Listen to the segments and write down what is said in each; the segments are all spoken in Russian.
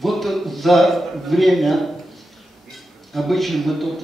Вот за время, обычно мы тут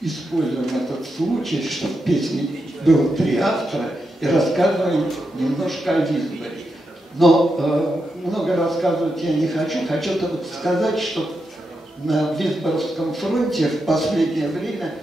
используем этот случай, что в песне было три автора, и рассказываем немножко о Висборе. Но э, много рассказывать я не хочу. Хочу только сказать, что на Висборовском фронте в последнее время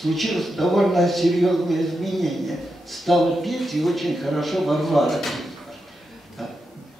случилось довольно серьезное изменение. Стала петь и очень хорошо Варвара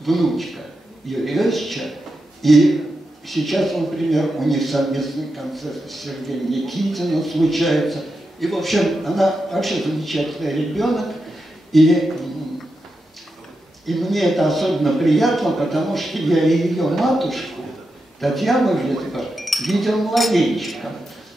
внучка Юрия Иосифовича. И сейчас, например, у них совместный концерт с Сергеем Никитиным случается. И, в общем, она вообще замечательный ребенок. И и мне это особенно приятно, потому что я ее матушку, Татьяну Визбор, видел младенчиком.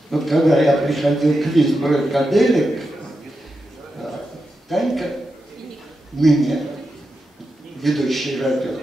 Вот когда я приходил к Визбору Каделик, э, Танька, ныне ведущий радио,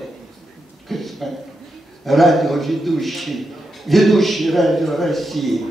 радиоведущий, ведущий радио России,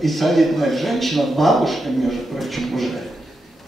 и солидная женщина, бабушка, между прочим, уже,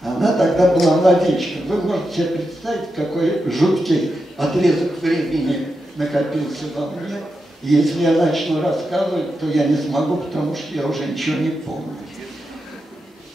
она тогда была младенчиком. Вы можете себе представить, какой жуткий отрезок времени накопился во мне. Если я начну рассказывать, то я не смогу, потому что я уже ничего не помню.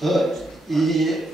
Э, и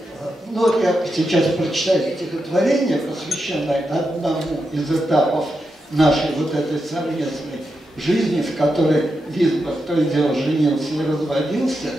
ну, я сейчас прочитаю стихотворение, посвященное одному из этапов нашей вот этой совместной жизни, в которой Висбор то и дело женился и разводился,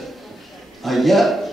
а я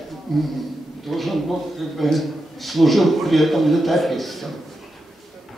должен был, как бы, служил при этом летописцем.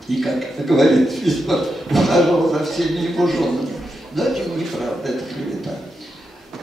И, как говорит Фисбор, ухаживал за всеми его женами. Но это неправда, это клевета.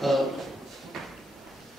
А,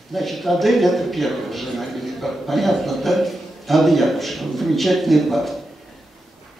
значит, Адель это первая жена. Понятно, да? Ада Якушева, замечательный пап.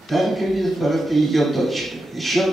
Танька Висбор это ее дочка. Еще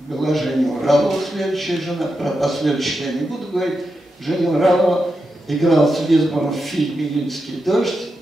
была Женя Уралова, следующая жена. Про последующих я не буду говорить. Женя Уралова играл с Висбором в фильме «Июньский дождь»,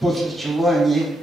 после чего они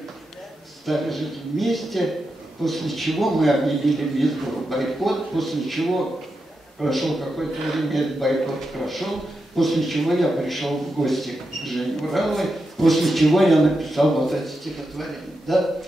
стали жить вместе, после чего мы объявили Висбору бойкот, после чего прошел какое-то время, этот бойкот прошел, после чего я пришел в гости к Жене Ураловой, после чего я написал вот это стихотворение. Да?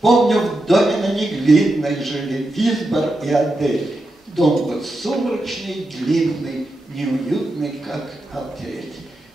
Помню, в доме на Неглинной жили Висбор и Адель. Дом был сумрачный, длинный, неуютный, как отель.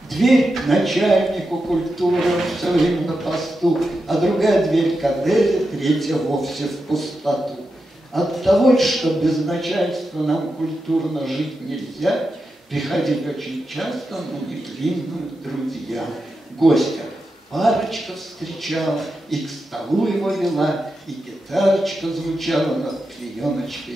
Дверь к начальнику культуры все время на посту, а другая дверь к Аделе, третья вовсе в пустоту. От того, что без начальства нам культурно жить нельзя, приходили очень часто, но не длинную друзья. Гостя парочка встречала, и к столу его вела, и гитарочка звучала над клееночкой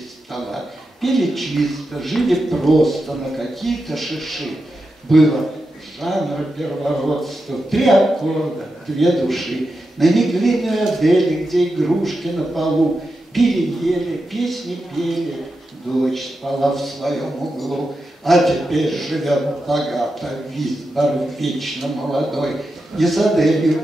стола. Пили чисто, жили просто на какие-то шиши. Было жанра первородства, три аккорда, две души. На неглиной Адели, где игрушки на полу, пили ели, песни пели, дочь спала в своем углу, а теперь живет богато, Визбор вечно молодой, не с Аделью,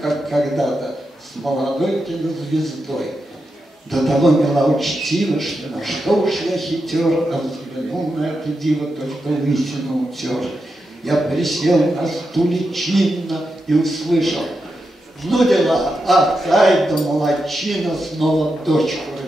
как когда-то, с молодой кинозвездой. До того мила учтива, что на что уж я хитер, а взглянул на это диво, только лысину утер. Я присел на стуле чинно и услышал. Ну дела, а Кайда молодчина снова дочку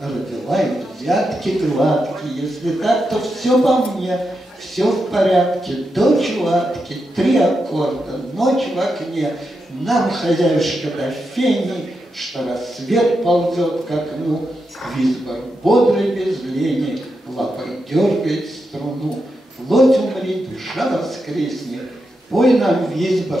родила. И взятки гладкие, если так, то все по мне, все в порядке. Дочь ладки, три аккорда, ночь в окне. Нам, хозяюшка до фени, что рассвет ползет к окну. Визбор бодрый без лени, лапой дергает струну. Плоть умри, душа воскреснет, Пой нам визбор,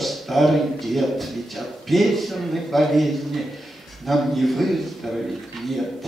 старый дед, Ведь от песенной болезни Нам не выздороветь нет.